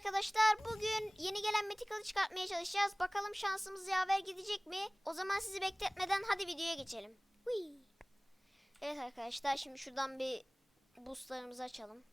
arkadaşlar bugün yeni gelen Mythical'ı çıkartmaya çalışacağız. Bakalım şansımız yaver gidecek mi? O zaman sizi bekletmeden hadi videoya geçelim. Evet arkadaşlar şimdi şuradan bir boostlarımızı açalım.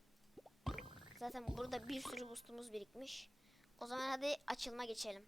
Zaten burada bir sürü boostumuz birikmiş. O zaman hadi açılma geçelim.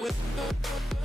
with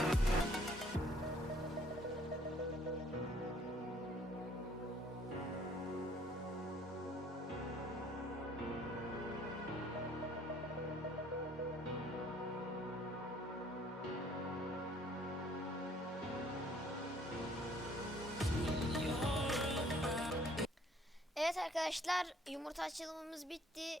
Evet arkadaşlar yumurta açılımımız bitti.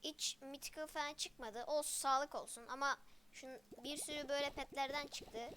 Hiç mythical falan çıkmadı. Olsun sağlık olsun ama şun bir sürü böyle petlerden çıktı.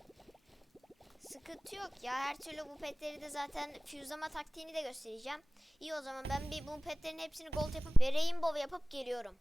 Sıkıntı yok ya her türlü bu petleri de zaten füzlama taktiğini de göstereceğim. İyi o zaman ben bir bu petlerin hepsini gold yapıp ve rainbow yapıp geliyorum.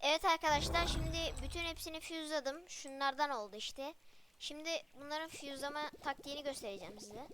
Evet arkadaşlar şimdi bütün hepsini füzladım. Şunlardan oldu işte. Şimdi bunların füzlama taktiğini göstereceğim size.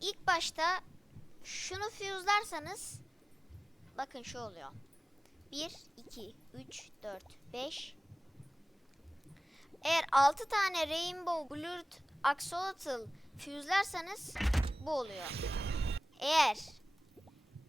İlk başta şunu füzlarsanız bakın şu oluyor. 1, 2, 3, 4, 5 Eğer 6 tane Rainbow Blurred Axolotl füzlersanız bu oluyor. Eğer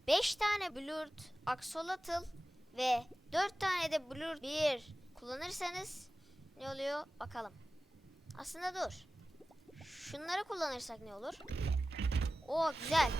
5 tane Blurred Axolotl ve 4 tane de Blurred bir kullanırsanız ne oluyor bakalım. Aslında dur. Şunları kullanırsak ne olur? Oo güzel.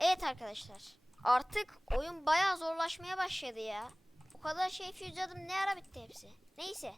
Evet arkadaşlar. Artık oyun bayağı zorlaşmaya başladı ya. O kadar şey füzladım ne ara bitti hepsi. Neyse.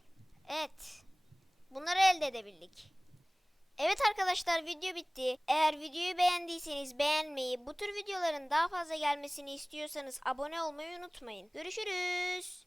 Evet. Bunları elde edebildik. Evet arkadaşlar video bitti. Eğer videoyu beğendiyseniz beğenmeyi, bu tür videoların daha fazla gelmesini istiyorsanız abone olmayı unutmayın. Görüşürüz.